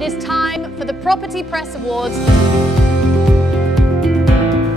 it is time for the Property Press Awards.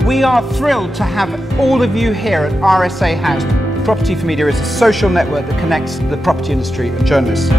We are thrilled to have all of you here at RSA House. Property4Media is a social network that connects the property industry and journalists.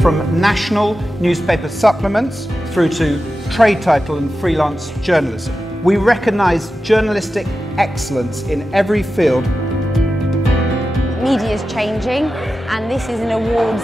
From national newspaper supplements through to trade title and freelance journalism. We recognise journalistic excellence in every field. Media is changing and this is an awards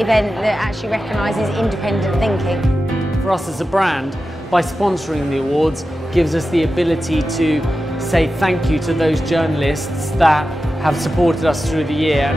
event that actually recognises independent thinking. For us as a brand, by sponsoring the awards gives us the ability to say thank you to those journalists that have supported us through the year.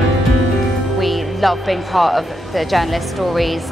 We love being part of the journalist stories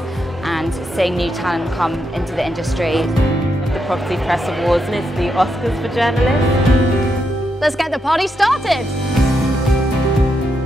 and seeing new talent come into the industry. The Property Press Awards and it's the Oscars for journalists. Let's get the party started.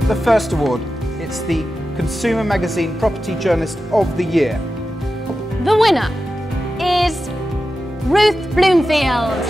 The first award, it's the Consumer Magazine Property Journalist of the Year. The winner is Ruth Bloomfield.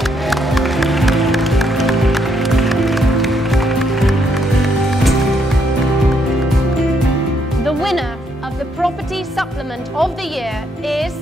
The winner of the Property Supplement of the Year is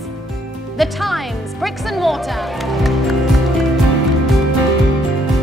The Times Bricks and Mortar.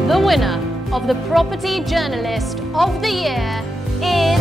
The winner of the Property Journalist of the Year is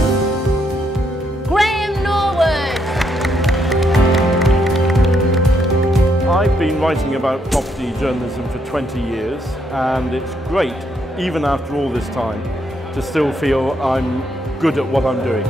Graham Norwood. I've been writing about property journalism for 20 years and it's great, even after all this time, to still feel I'm good at what I'm doing.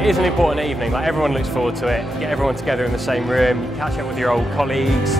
It is an important evening, like everyone looks forward to it. Get everyone together in the same room, catch up with your old colleagues.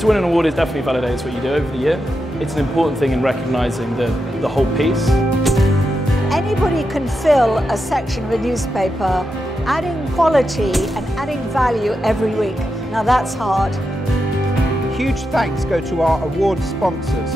To win an award is definitely validates what you do over the year. It's an important thing in recognising the, the whole piece. Anybody can fill a section of a newspaper, adding quality and adding value every week. Now that's hard. Huge thanks go to our award sponsors.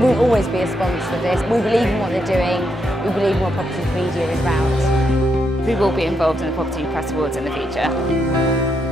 We'll always be a sponsor of this. We believe in what they're doing. We believe in what property media is about. We will be involved in the Property Press Awards in the future.